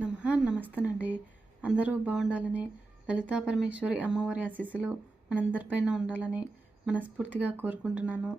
నమ నమస్తేనండి. అందరూ బాగుండాలని లలితా పరమేశ్వరి అమ్మవారి ఆశీస్సులు మనందరిపైన ఉండాలని మనస్ఫూర్తిగా కోరుకుంటున్నాను.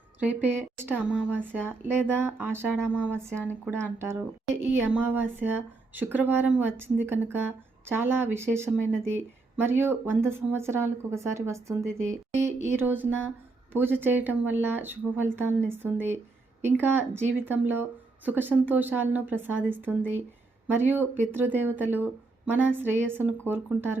రేపే జ్యేష్ఠ అమావాస్య లేదా ఆషాఢ అమావాస్య అని కూడా అంటారు. ఈ అమావాస్య శుక్రవారం వచ్చింది కనుక చాలా విశేషమైనది. మరియు వంద సంవత్సరాలకు ఒకసారి వస్తుంది ఇది. ఈ- ఈ రోజున పూజ చేయటం వల్ల శుభ ఫలితాలను ఇస్తుంది. ఇంకా జీవితంలో సుఖ సంతోషాలను ప్రసాదిస్తుంది. మరియు పితృదేవతలు మన శ్రేయస్సును కోరుకుంటారు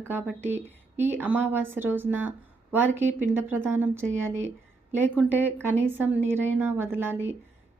కాబట్టి ఈ అమావాస్య రోజున వారికి పిండ ప్రదానం చేయాలి. లేకుంటే కనీసం నీరైనా వదలాలి.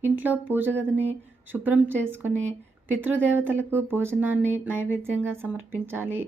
ఇంట్లో పూజ గదిని శుభ్రం చేసుకుని పితృదేవతలకు భోజనాన్ని నైవేద్యంగా సమర్పించాలి.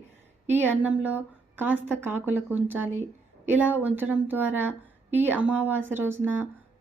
ఈ అన్నంలో కాస్త కాకులకు ఉంచాలి. ఇలా ఉంచడం ద్వారా ఈ అమావాస్య రోజున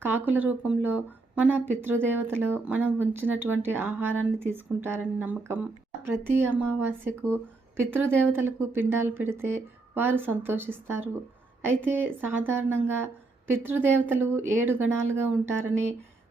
కాకుల రూపంలో మన పితృదేవతలు మనం ఉంచినటువంటి ఆహారాన్ని తీసుకుంటారని నమ్మకం. ప్రతి అమావాస్యకు పితృదేవతలకు పిండాలు పెడితే వారు సంతోషిస్తారు. అయితే సాధారణంగా పితృదేవతలు ఏడు గణాలుగా ఉంటారని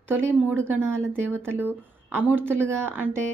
తొలి మూడు గణాల దేవతలు అమూర్తులుగా అంటే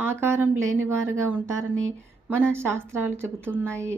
ఆకారం లేనివారుగా ఉంటారని మన శాస్త్రాలు చెబుతున్నాయి.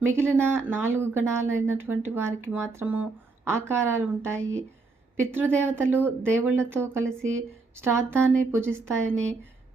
మిగిలిన నాలుగు గణాలైనటువంటి వారికి మాత్రము ఆకారాలు ఉంటాయి. పితృదేవతలు దేవుళ్ళతో కలిసి శ్రాద్ధాన్ని పూజిస్తాయని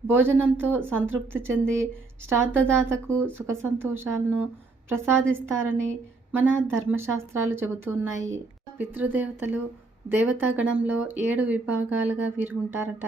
భోజనంతో సంతృప్తి చెంది శ్రాద్ధదాతకు సుఖ సంతోషాలను ప్రసాదిస్తారని మన ధర్మశాస్త్రాలు చెబుతున్నాయి పితృదేవతలు దేవతాగణంలో ఏడు విభాగాలుగా వీరు ఉంటారట.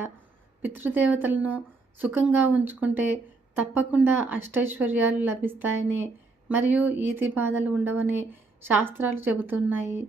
పితృదేవతలను సుఖంగా ఉంచుకుంటే తప్పకుండా అష్టైశ్వర్యాలు లభిస్తాయని మరియు ఈతి బాధలు ఉండవని శాస్త్రాలు చెబుతున్నాయి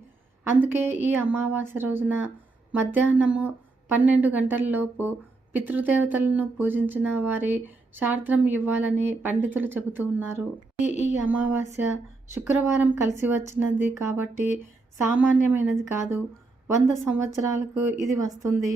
అందుకే ఈ అమావాస్య రోజున మధ్యాహ్నము పన్నెండు గంటలలోపు పితృదేవతలను పూజించిన వారి శాస్త్రం ఇవ్వాలని పండితులు చెబుతూ ఉన్నారు. ఈ ఈ అమావాస్య శుక్రవారం కలిసి వచ్చినది కాబట్టి సామాన్యమైనది కాదు. వంద సంవత్సరాలకు ఇది వస్తుంది.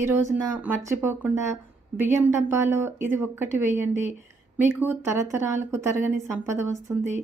ఈ రోజున మర్చిపోకుండా బియ్యం డబ్బాలో ఇది ఒక్కటి వేయండి. మీకు తరతరాలకు తరగని సంపద వస్తుంది.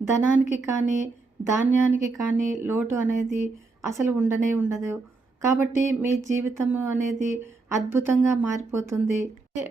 ధనానికి కానీ ధాన్యానికి కానీ లోటు అనేది అసలు ఉండనే ఉండదు. కాబట్టి మీ జీవితం అనేది అద్భుతంగా మారిపోతుంది.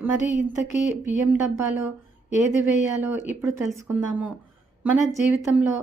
మరి ఇంతకీ బియ్యం డబ్బాలో ఏది వేయాలో ఇప్పుడు తెలుసుకుందాము. మన జీవితంలో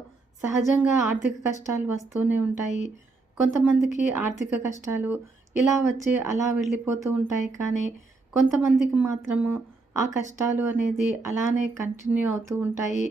సహజంగా ఆర్థిక కష్టాలు వస్తూనే ఉంటాయి. కొంతమందికి ఆర్థిక కష్టాలు ఇలా వచ్చి అలా వెళ్ళిపోతూ ఉంటాయి కానీ కొంతమందికి మాత్రము ఆ కష్టాలు అనేది అలానే కంటిన్యూ అవుతూ ఉంటాయి.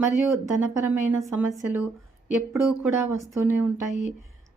మరియు ధనపరమైన సమస్యలు ఎప్పుడూ కూడా వస్తూనే ఉంటాయి.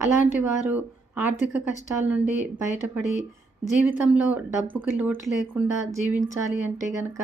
అలాంటి వారు ఆర్థిక కష్టాల నుండి బయటపడి జీవితంలో డబ్బుకి లోటు లేకుండా జీవించాలి అంటే గనక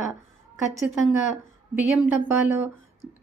ఖచ్చితంగా బియ్యం డబ్బాలో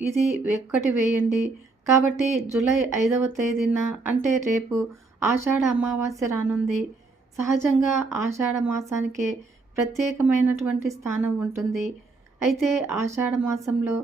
ఇది ఒక్కటి వేయండి. కాబట్టి జూలై ఐదవ తేదీన అంటే రేపు ఆషాఢ అమావాస్య రానుంది. సహజంగా ఆషాఢ మాసానికే ప్రత్యేకమైనటువంటి స్థానం ఉంటుంది. అయితే ఆషాఢ మాసంలో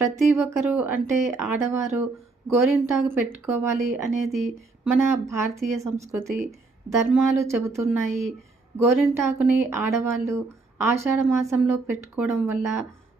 ప్రతి ఒక్కరూ అంటే ఆడవారు గోరింటాకు పెట్టుకోవాలి అనేది మన భారతీయ సంస్కృతి. ధర్మాలు చెబుతున్నాయి. గోరింటాకుని ఆడవాళ్ళు ఆషాఢ మాసంలో పెట్టుకోవడం వల్ల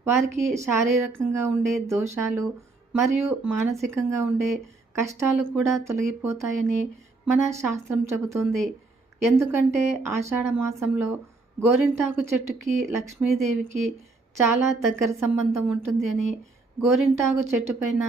వారికి శారీరకంగా ఉండే దోషాలు మరియు మానసికంగా ఉండే కష్టాలు కూడా తొలగిపోతాయని మన శాస్త్రం చెబుతుంది. ఎందుకంటే ఆషాఢ మాసంలో గోరింటాకు చెట్టుకి లక్ష్మీదేవికి చాలా దగ్గర సంబంధం ఉంటుంది అని గోరింటాకు చెట్టు పైన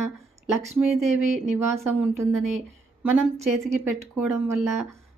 లక్ష్మీదేవి నివాసం ఉంటుందని మనం చేతికి పెట్టుకోవడం వల్ల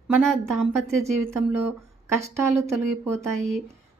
మన దాంపత్య జీవితంలో కష్టాలు తొలగిపోతాయి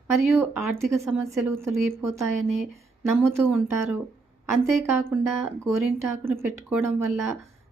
మరియు ఆర్థిక సమస్యలు తొలగిపోతాయని నమ్ముతూ ఉంటారు. అంతేకాకుండా గోరింటాకును పెట్టుకోవడం వల్ల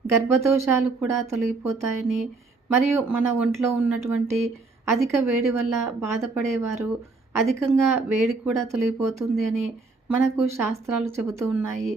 గర్భదోషాలు కూడా తొలగిపోతాయని మరియు మన ఒంట్లో ఉన్నటువంటి అధిక వేడి వల్ల బాధపడేవారు అధికంగా వేడి కూడా తొలగిపోతుంది అని మనకు శాస్త్రాలు చెబుతూ ఉన్నాయి.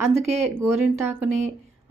అందుకే గోరింటాకుని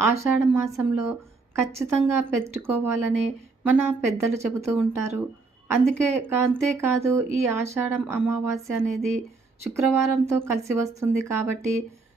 ఆషాఢ మాసంలో ఖచ్చితంగా పెట్టుకోవాలని మన పెద్దలు చెబుతూ ఉంటారు. అందుకే అంతేకాదు ఈ ఆషాఢం అమావాస్య అనేది శుక్రవారంతో కలిసి వస్తుంది కాబట్టి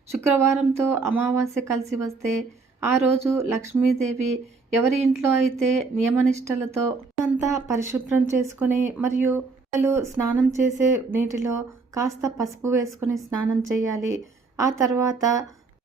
శుక్రవారంతో అమావాస్య కలిసి వస్తే ఆ రోజు లక్ష్మీదేవి ఎవరి ఇంట్లో అయితే నియమనిష్టలతో అంతా పరిశుభ్రం చేసుకొని మరియు పిల్లలు స్నానం చేసే నీటిలో కాస్త పసుపు వేసుకొని స్నానం చేయాలి. ఆ తర్వాత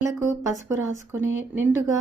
కళ్ళకు పసుపు రాసుకొని నిండుగా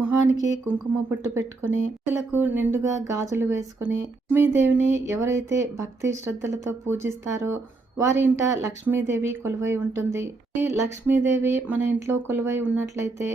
ముఖానికి కుంకుమ బొట్టు పెట్టుకొని పిల్లలకు నిండుగా గాజులు వేసుకొని లక్ష్మీదేవిని ఎవరైతే భక్తి శ్రద్ధలతో పూజిస్తారో వారి ఇంట లక్ష్మీదేవి కొలువై ఉంటుంది. ఈ లక్ష్మీదేవి మన ఇంట్లో కొలువై ఉన్నట్లయితే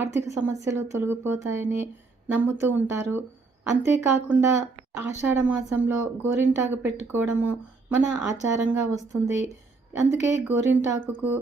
ఆర్థిక సమస్యలు తొలగిపోతాయని నమ్ముతూ ఉంటారు. అంతేకాకుండా ఆషాఢ మాసంలో గోరింటాకు పెట్టుకోవడము మన ఆచారంగా వస్తుంది. అందుకే గోరింటాకుకు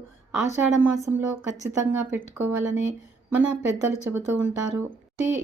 ఆషాఢ మాసంలో ఖచ్చితంగా పెట్టుకోవాలని మన పెద్దలు చెబుతూ ఉంటారు.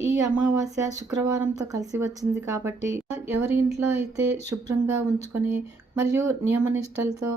ఈ అమావాస్య శుక్రవారంతో కలిసి వచ్చింది కాబట్టి ఎవరి ఇంట్లో అయితే శుభ్రంగా ఉంచుకొని మరియు నియమనిష్టలతో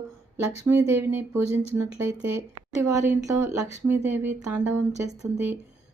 లక్ష్మీదేవిని పూజించినట్లయితే వారి ఇంట్లో లక్ష్మీదేవి తాండవం చేస్తుంది.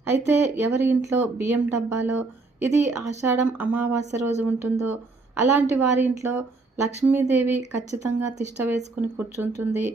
అయితే ఎవరి ఇంట్లో బియ్యం డబ్బాలో ఇది ఆషాఢం అమావాస్య రోజు ఉంటుందో అలాంటి వారి ఇంట్లో లక్ష్మీదేవి ఖచ్చితంగా తిష్ట వేసుకుని కూర్చుంటుంది.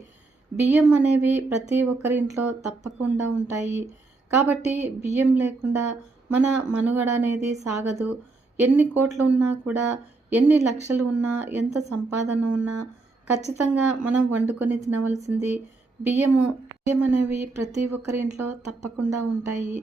బియ్యం అనేవి ప్రతి ఒక్కరి ఇంట్లో తప్పకుండా ఉంటాయి. కాబట్టి బియ్యం లేకుండా మన మనుగడ అనేది సాగదు. ఎన్ని కోట్లు ఉన్నా కూడా ఎన్ని లక్షలు ఉన్నా ఎంత సంపాదన ఉన్నా ఖచ్చితంగా మనం వండుకొని తినవలసింది బియ్యము. బియ్యం అనేవి ప్రతి ఒక్కరి ఇంట్లో తప్పకుండా ఉంటాయి.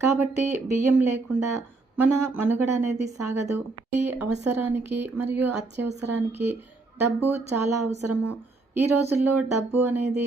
కాబట్టి బియ్యం లేకుండా మన మనుగడ అనేది సాగదు. ఈ అవసరానికి మరియు అత్యవసరానికి డబ్బు చాలా అవసరము. ఈ రోజుల్లో డబ్బు అనేది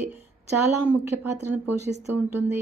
చాలా ముఖ్య పాత్రను పోషిస్తూ ఉంటుంది.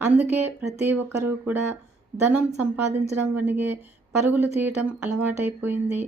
అందుకే ప్రతి ఒక్కరూ కూడా ధనం సంపాదించడం వనిగే పరుగులు తీయటం అలవాటైపోయింది.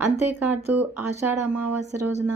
అంతేకాదు ఆషాఢ అమావాస్య రోజున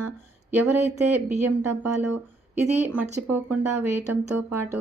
ఎవరైతే బియ్యం డబ్బాలో ఇది మర్చిపోకుండా వేయటంతో పాటు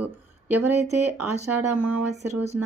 ఎవరైతే ఆషాఢ అమావాస్య రోజున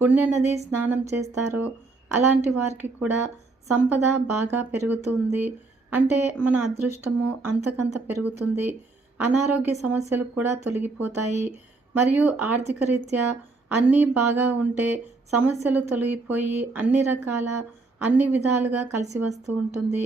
పుణ్యనది స్నానం చేస్తారో అలాంటి వారికి కూడా సంపద బాగా పెరుగుతుంది. అంటే మన అదృష్టము అంతకంత పెరుగుతుంది. అనారోగ్య సమస్యలు కూడా తొలగిపోతాయి. మరియు ఆర్థిక రీత్యా అన్నీ బాగా ఉంటే సమస్యలు తొలగిపోయి అన్ని రకాల అన్ని విధాలుగా కలిసి వస్తూ ఉంటుంది.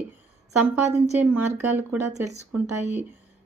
సంపాదించే మార్గాలు కూడా తెలుసుకుంటాయి.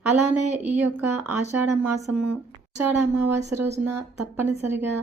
అలానే ఈ యొక్క ఆషాఢ మాసము ఆషాఢ అమావాస్య రోజున తప్పనిసరిగా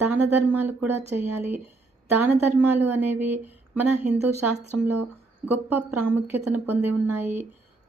దాన ధర్మాలు కూడా చేయాలి. దాన ధర్మాలు అనేవి మన హిందూ శాస్త్రంలో గొప్ప ప్రాముఖ్యతను పొంది ఉన్నాయి.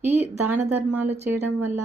ఈ దాన ధర్మాలు చేయడం వల్ల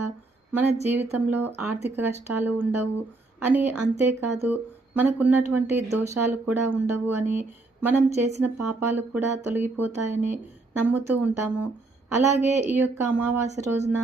మన జీవితంలో ఆర్థిక కష్టాలు ఉండవు అని అంతేకాదు మనకున్నటువంటి దోషాలు కూడా ఉండవు అని మనం చేసిన పాపాలు కూడా తొలగిపోతాయని నమ్ముతూ ఉంటాము. అలాగే ఈ యొక్క అమావాస్య రోజున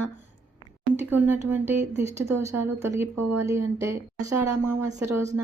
ఇంటికి ఉన్నటువంటి దిష్టి దోషాలు తొలగిపోవాలి అంటే ఆషాఢ అమావాస్య రోజున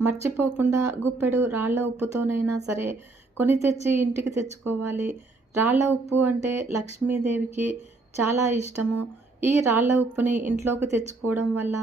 మర్చిపోకుండా గుప్పెడు రాళ్ళ ఉప్పుతోనైనా సరే కొని తెచ్చి ఇంటికి తెచ్చుకోవాలి. రాళ్ళ ఉప్పు అంటే లక్ష్మీదేవికి చాలా ఇష్టము. ఈ రాళ్ళ ఉప్పుని ఇంట్లోకి తెచ్చుకోవడం వల్ల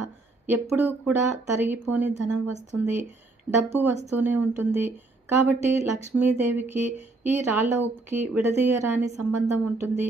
ఎప్పుడూ కూడా తరిగిపోని ధనం వస్తుంది. డబ్బు వస్తూనే ఉంటుంది. కాబట్టి లక్ష్మీదేవికి ఈ రాళ్ళ ఉప్పుకి విడదీయరాని సంబంధం ఉంటుంది.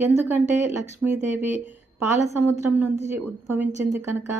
ఎందుకంటే లక్ష్మీదేవి పాల సముద్రం నుంచి ఉద్భవించింది కనుక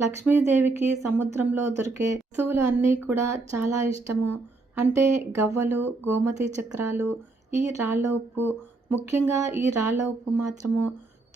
లక్ష్మీదేవికి సముద్రంలో దొరికే వస్తువులు అన్నీ కూడా చాలా ఇష్టము. అంటే గవ్వలు గోమతి చక్రాలు ఈ రాళ్ళ ఉప్పు. ముఖ్యంగా ఈ రాళ్ళ ఉప్పు మాత్రము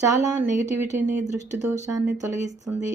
చాలా నెగిటివిటీని దృష్టి దోషాన్ని తొలగిస్తుంది.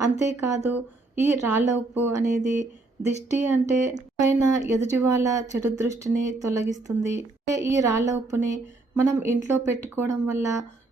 అంతేకాదు ఈ రాళ్ళ ఉప్పు అనేది దిష్టి అంటే పైన ఎదుటి వాళ్ళ చెడు దృష్టిని తొలగిస్తుంది. ఈ రాళ్ళ ఉప్పుని మనం ఇంట్లో పెట్టుకోవడం వల్ల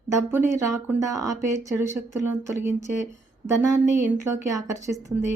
డబ్బుని రాకుండా ఆపే చెడు శక్తులను తొలగించే ధనాన్ని ఇంట్లోకి ఆకర్షిస్తుంది.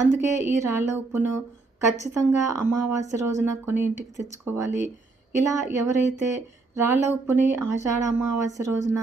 అందుకే ఈ రాళ్ళ ఉప్పును ఖచ్చితంగా అమావాస్య రోజున కొని ఇంటికి తెచ్చుకోవాలి. ఇలా ఎవరైతే రాళ్ళ ఉప్పుని ఆషాఢ అమావాస్య రోజున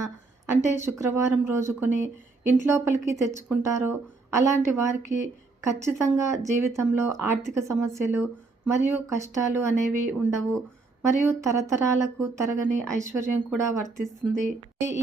అంటే శుక్రవారం రోజు కొని ఇంట్లోపలికి తెచ్చుకుంటారో అలాంటి వారికి ఖచ్చితంగా జీవితంలో ఆర్థిక సమస్యలు మరియు కష్టాలు అనేవి ఉండవు. మరియు తరతరాలకు తరగని ఐశ్వర్యం కూడా వర్తిస్తుంది.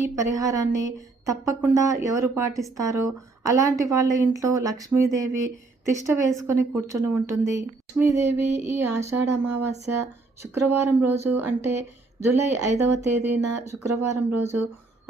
ఈ పరిహారాన్ని తప్పకుండా ఎవరు పాటిస్తారో అలాంటి వాళ్ళ ఇంట్లో లక్ష్మీదేవి తిష్ట వేసుకొని కూర్చొని ఉంటుంది. లక్ష్మీదేవి ఈ ఆషాఢ అమావాస్య శుక్రవారం రోజు అంటే జూలై ఐదవ తేదీన శుక్రవారం రోజు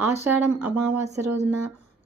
ఆషాఢం అమావాస్య రోజున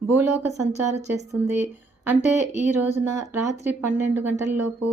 భూలోక సంచార చేస్తుంది. అంటే ఈ రోజున రాత్రి పన్నెండు గంటలలోపు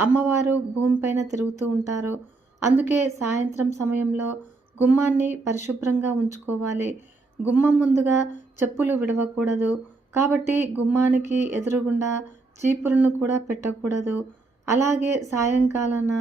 అమ్మవారు భూమిపైన తిరుగుతూ ఉంటారు. అందుకే సాయంత్రం సమయంలో గుమ్మాన్ని పరిశుభ్రంగా ఉంచుకోవాలి. గుమ్మం ముందుగా చెప్పులు విడవకూడదు. కాబట్టి గుమ్మానికి ఎదురుగుండా చీపురును కూడా పెట్టకూడదు. అలాగే సాయంకాలాన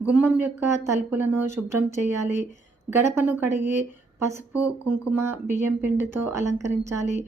గుమ్మం యొక్క తలుపులను శుభ్రం చేయాలి. గడపను కడిగి పసుపు కుంకుమ బియ్యం పిండితో అలంకరించాలి.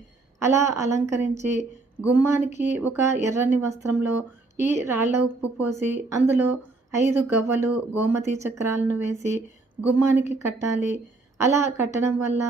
అలా అలంకరించి గుమ్మానికి ఒక ఎర్రని వస్త్రంలో ఈ రాళ్ళ ఉప్పు పోసి అందులో ఐదు గవ్వలు గోమతి చక్రాలను వేసి గుమ్మానికి కట్టాలి. అలా కట్టడం వల్ల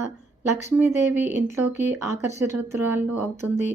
లక్ష్మీదేవి ఇంట్లోకి ఆకర్షితురాలు అవుతుంది.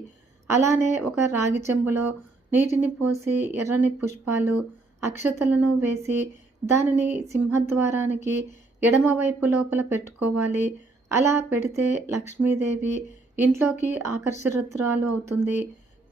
అలానే ఒక రాగి చెంబులో నీటిని పోసి ఎర్రని పుష్పాలు అక్షతలను వేసి దానిని సింహద్వారానికి ఎడమవైపు లోపల పెట్టుకోవాలి. అలా పెడితే లక్ష్మీదేవి ఇంట్లోకి ఆకర్షితురాలు అవుతుంది.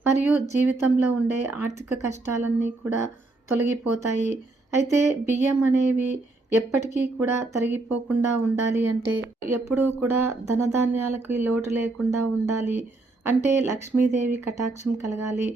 మరియు జీవితంలో ఉండే ఆర్థిక కష్టాలన్నీ కూడా తొలగిపోతాయి. అయితే బియ్యం అనేవి ఎప్పటికీ కూడా తరిగిపోకుండా ఉండాలి అంటే ఎప్పుడూ కూడా ధనధాన్యాలకి లోటు లేకుండా ఉండాలి అంటే లక్ష్మీదేవి కటాక్షం కలగాలి.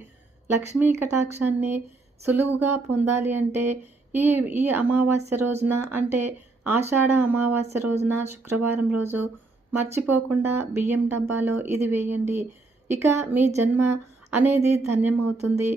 లక్ష్మీ కటాక్షాన్ని సులువుగా పొందాలి అంటే ఈ ఈ అమావాస్య రోజున అంటే ఆషాఢ అమావాస్య రోజున శుక్రవారం రోజు మర్చిపోకుండా బియ్యం డబ్బాలో ఇది వేయండి. ఇక మీ జన్మ అనేది ధన్యమవుతుంది.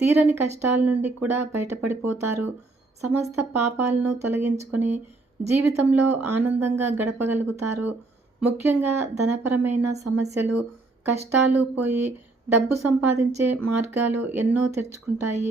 తీరని కష్టాల నుండి కూడా బయటపడిపోతారు. సమస్త పాపాలను తొలగించుకొని జీవితంలో ఆనందంగా గడపగలుగుతారు. ముఖ్యంగా ధనపరమైన సమస్యలు కష్టాలు పోయి డబ్బు సంపాదించే మార్గాలు ఎన్నో తెరుచుకుంటాయి.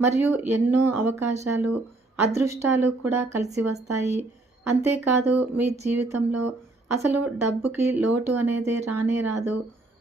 మరియు ఎన్నో అవకాశాలు అదృష్టాలు కూడా కలిసి వస్తాయి. అంతేకాదు మీ జీవితంలో అసలు డబ్బుకి లోటు అనేది రానే రాదు.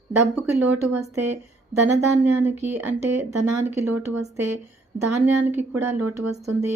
డబ్బుకి లోటు వస్తే ధనధాన్యానికి అంటే ధనానికి లోటు వస్తే ధాన్యానికి కూడా లోటు వస్తుంది.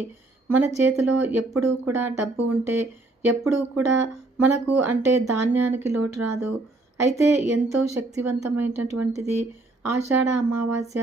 మన చేతిలో ఎప్పుడూ కూడా డబ్బు ఉంటే ఎప్పుడూ కూడా మనకు అంటే ధాన్యానికి లోటు రాదు. అయితే ఎంతో శక్తివంతమైనటువంటిది ఆషాఢ అమావాస్య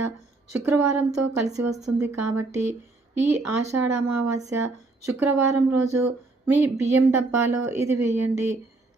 శుక్రవారంతో కలిసి వస్తుంది కాబట్టి ఈ ఆషాఢ అమావాస్య శుక్రవారం రోజు మీ బియ్యం డబ్బాలో ఇది వేయండి.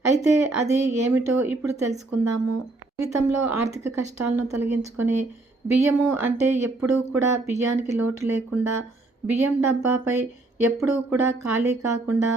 అయితే అది ఏమిటో ఇప్పుడు తెలుసుకుందాము. జీవితంలో ఆర్థిక కష్టాలను తొలగించుకొని బియ్యము అంటే ఎప్పుడూ కూడా బియ్యానికి లోటు లేకుండా బియ్యం డబ్బాపై ఎప్పుడూ కూడా ఖాళీ కాకుండా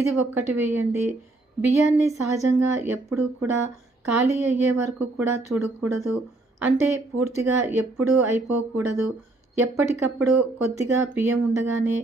ఇది ఒక్కటి వేయండి. బియ్యాన్ని సహజంగా ఎప్పుడూ కూడా ఖాళీ అయ్యే వరకు కూడా చూడకూడదు. అంటే పూర్తిగా ఎప్పుడూ అయిపోకూడదు. ఎప్పటికప్పుడు కొద్దిగా బియ్యం ఉండగానే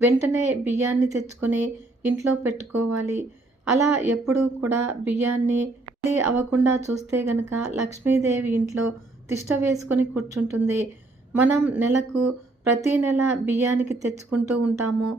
వెంటనే బియ్యాన్ని తెచ్చుకొని ఇంట్లో పెట్టుకోవాలి. అలా ఎప్పుడూ కూడా బియ్యాన్ని ఖాళీ అవ్వకుండా చూస్తే గనక లక్ష్మీదేవి ఇంట్లో తిష్ట వేసుకొని కూర్చుంటుంది. మనం నెలకు ప్రతీ నెల బియ్యానికి తెచ్చుకుంటూ ఉంటాము.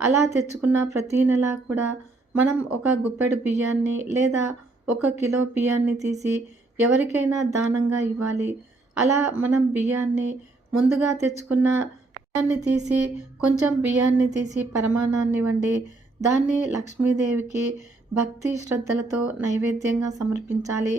అలా తెచ్చుకున్న ప్రతీ నెల కూడా మనం ఒక గుప్పెడు బియ్యాన్ని లేదా ఒక కిలో బియ్యాన్ని తీసి ఎవరికైనా దానంగా ఇవ్వాలి. అలా మనం బియ్యాన్ని ముందుగా తెచ్చుకున్న బియ్యాన్ని తీసి కొంచెం బియ్యాన్ని తీసి పరమాణాన్ని వండి దాన్ని లక్ష్మీదేవికి భక్తి శ్రద్ధలతో నైవేద్యంగా సమర్పించాలి.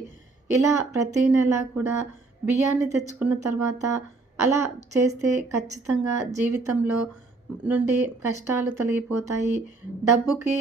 ఇలా ప్రతీ నెల కూడా బియ్యాన్ని తెచ్చుకున్న తర్వాత అలా చేస్తే ఖచ్చితంగా జీవితంలో నుండి కష్టాలు తొలగిపోతాయి. డబ్బుకి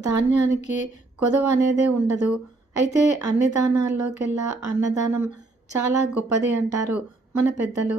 ధాన్యానికి కొదవ అనేదే ఉండదు. అయితే అన్ని దానాల్లోకెల్లా అన్నదానం చాలా గొప్పది అంటారు మన పెద్దలు.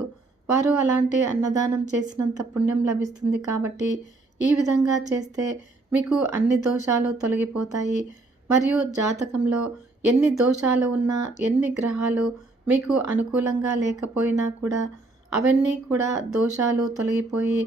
వారు అలాంటి అన్నదానం చేసినంత పుణ్యం లభిస్తుంది కాబట్టి ఈ విధంగా చేస్తే మీకు అన్ని దోషాలు తొలగిపోతాయి. మరియు జాతకంలో ఎన్ని దోషాలు ఉన్నా ఎన్ని గ్రహాలు మీకు అనుకూలంగా లేకపోయినా కూడా అవన్నీ కూడా దోషాలు తొలగిపోయి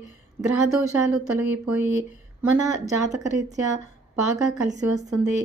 గ్రహ దోషాలు తొలగిపోయి మన జాతకరీత్యా బాగా కలిసి వస్తుంది.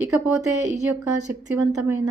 ఇకపోతే ఈ యొక్క శక్తివంతమైన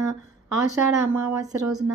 ఆషాఢ అమావాస్య రోజున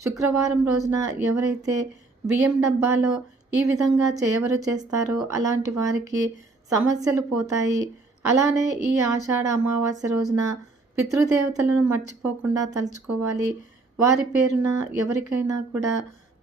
శుక్రవారం రోజున ఎవరైతే బియ్యం డబ్బాలో ఈ విధంగా చేయవరు చేస్తారో అలాంటి వారికి సమస్యలు పోతాయి. అలానే ఈ ఆషాఢ అమావాస్య రోజున పితృదేవతలను మర్చిపోకుండా తలుచుకోవాలి. వారి పేరున ఎవరికైనా కూడా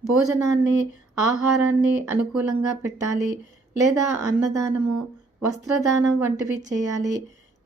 భోజనాన్ని ఆహారాన్ని అనుకూలంగా పెట్టాలి లేదా అన్నదానము వస్త్రదానం వంటివి చేయాలి.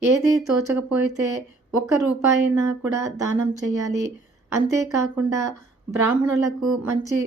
ఏది తోచకపోతే ఒక్క రూపాయినా కూడా దానం చేయాలి అంతేకాకుండా బ్రాహ్మణులకు మంచి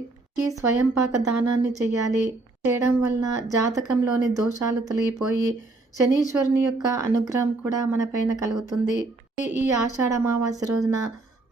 స్వయంపాక దానాన్ని చేయాలి చేయడం వలన జాతకంలోని దోషాలు తొలగిపోయి శనీశ్వరుని యొక్క అనుగ్రహం కూడా మనపైన కలుగుతుంది. ఈ ఆషాఢ అమావాస్య రోజున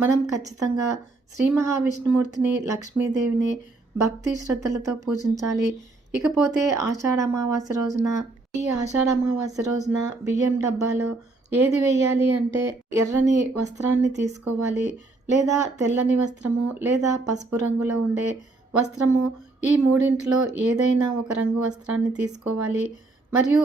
మనం ఖచ్చితంగా శ్రీ మహావిష్ణుమూర్తిని లక్ష్మీదేవిని భక్తి శ్రద్ధలతో పూజించాలి. ఇకపోతే ఆషాఢ అమావాస్య రోజున ఈ ఆషాఢ అమావాస్య రోజున బియ్యం డబ్బాలో ఏది వేయాలి అంటే ఎర్రని వస్త్రాన్ని తీసుకోవాలి లేదా తెల్లని వస్త్రము లేదా పసుపు రంగులో ఉండే వస్త్రము. ఈ మూడింటిలో ఏదైనా ఒక రంగు వస్త్రాన్ని తీసుకోవాలి. మరియు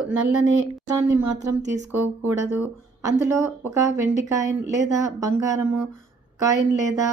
నల్లని వస్త్రాన్ని మాత్రం తీసుకోకూడదు. అందులో ఒక వెండి కాయిన్ లేదా బంగారము కాయిన్ లేదా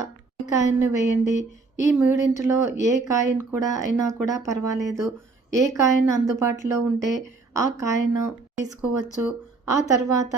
కాయిన్ను వేయండి. ఈ మూడింటిలో ఏ కాయిన్ కూడా అయినా కూడా పర్వాలేదు. ఏ కాయిన్ అందుబాటులో ఉంటే ఆ కాయను తీసుకోవచ్చు. ఆ తర్వాత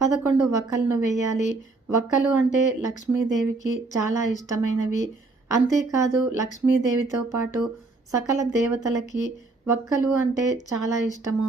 పదకొండు వక్కలను వేయాలి. వక్కలు అంటే లక్ష్మీదేవికి చాలా ఇష్టమైనవి. అంతేకాదు లక్ష్మీదేవితో పాటు సకల దేవతలకి వక్కలు అంటే చాలా ఇష్టము.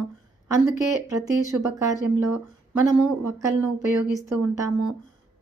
అందుకే ప్రతి శుభకార్యంలో మనము వక్కలను ఉపయోగిస్తూ ఉంటాము.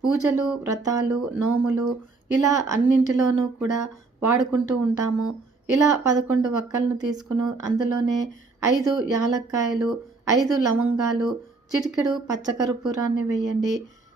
పూజలు వ్రతాలు నోములు ఇలా అన్నింటిలోనూ కూడా వాడుకుంటూ ఉంటాము. ఇలా పదకొండు వక్కలను తీసుకుని అందులోనే ఐదు యాలక్కాయలు ఐదు లవంగాలు చిటికెడు పచ్చకర్పూరాన్ని వేయండి.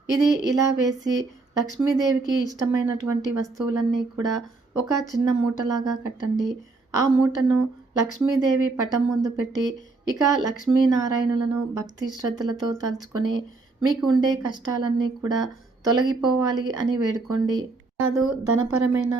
ఇది ఇలా వేసి లక్ష్మీదేవికి ఇష్టమైనటువంటి వస్తువులన్నీ కూడా ఒక చిన్న మూటలాగా కట్టండి. ఆ మూటను లక్ష్మీదేవి పటం ముందు పెట్టి ఇక లక్ష్మీనారాయణులను భక్తి శ్రద్ధలతో తలుచుకొని మీకు ఉండే కష్టాలన్నీ కూడా తొలగిపోవాలి అని వేడుకోండి. కాదు ధనపరమైన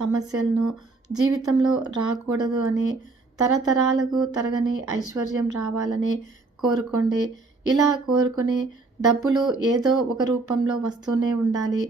సమస్యలను జీవితంలో రాకూడదు అని తరతరాలకు తరగని ఐశ్వర్యం రావాలని కోరుకోండి ఇలా కోరుకుని డబ్బులు ఏదో ఒక రూపంలో వస్తూనే ఉండాలి.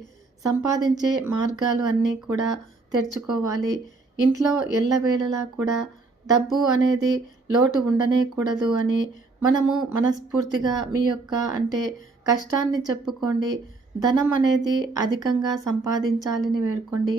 సంపాదించే మార్గాలు అన్నీ కూడా తెరుచుకోవాలి. ఇంట్లో ఎల్లవేళలా కూడా డబ్బు అనేది లోటు ఉండనే కూడదు అని మనము మనస్ఫూర్తిగా మీ యొక్క అంటే కష్టాన్ని చెప్పుకోండి. ధనం అనేది అధికంగా సంపాదించాలని వేడుకోండి.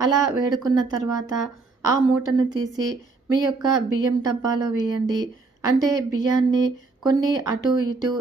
అలా వేడుకున్న తర్వాత ఆ మూటను తీసి మీ యొక్క బియ్యం డబ్బాలో వేయండి. అంటే బియ్యాన్ని కొన్ని అటు ఇటు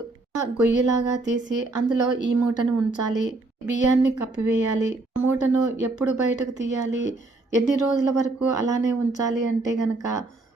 గొయ్యిలాగా తీసి అందులో ఈ మూటను ఉంచాలి. బియ్యాన్ని కప్పివేయాలి. ఆ మూటను ఎప్పుడు బయటకు తీయాలి? ఎన్ని రోజుల వరకు అలానే ఉంచాలి అంటే గనక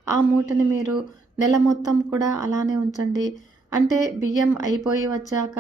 ఆ మూటని మీరు నెల మొత్తం కూడా అలానే ఉంచండి. అంటే బియ్యం అయిపోయి వచ్చాక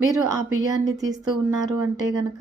మీరు ఆ బియ్యాన్ని తీస్తూ ఉన్నారు అంటే గనక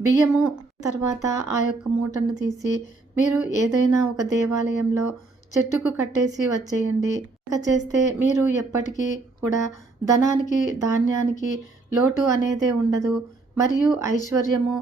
బియ్యము తర్వాత ఆ యొక్క మూటను తీసి మీరు ఏదైనా ఒక దేవాలయంలో చెట్టుకు కట్టేసి వచ్చేయండి. ఇక చేస్తే మీరు ఎప్పటికీ కూడా ధనానికి ధాన్యానికి లోటు అనేదే ఉండదు. మరియు ఐశ్వర్యము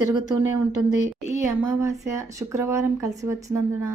జరుగుతూనే ఉంటుంది. ఈ అమావాస్య శుక్రవారం కలిసి వచ్చినందున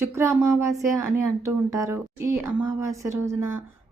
శుక్ర అమావాస్య అని అంటూ ఉంటారు. ఈ అమావాస్య రోజున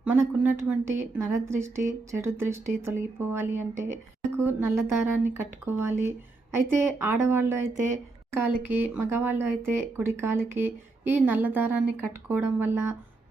మనకున్నటువంటి నరదృష్టి చెడు దృష్టి తొలగిపోవాలి అంటే మనకు నల్ల దారాన్ని కట్టుకోవాలి. అయితే ఆడవాళ్ళు అయితే కాలికి మగవాళ్ళు అయితే కుడి కాలికి ఈ నల్ల దారాన్ని కట్టుకోవడం వల్ల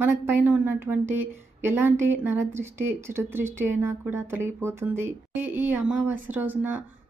మనకు పైన ఉన్నటువంటి ఎలాంటి నరదృష్టి చెడు దృష్టి అయినా కూడా తొలగిపోతుంది. ఈ- ఈ అమావాస్య రోజున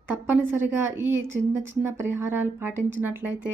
తప్పనిసరిగా ఈ చిన్న చిన్న పరిహారాలు పాటించినట్లయితే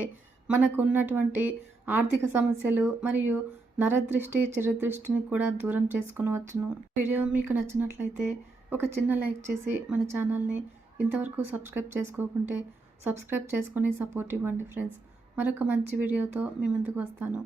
మనకు ఉన్నటువంటి ఆర్థిక సమస్యలు మరియు నరదృష్టి చిరుదృష్టిని కూడా దూరం చేసుకునవచ్చును. వీడియో మీకు నచ్చినట్లయితే ఒక చిన్న లైక్ చేసి మన ఛానల్ని ఇంతవరకు సబ్స్క్రైబ్ చేసుకోకుంటే సబ్స్క్రైబ్ చేసుకొని సపోర్ట్ ఇవ్వండి ఫ్రెండ్స్. మరొక మంచి వీడియోతో మీ ముందుకు వస్తాను.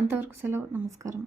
అంతవరకు సెలవు. నమస్కారం.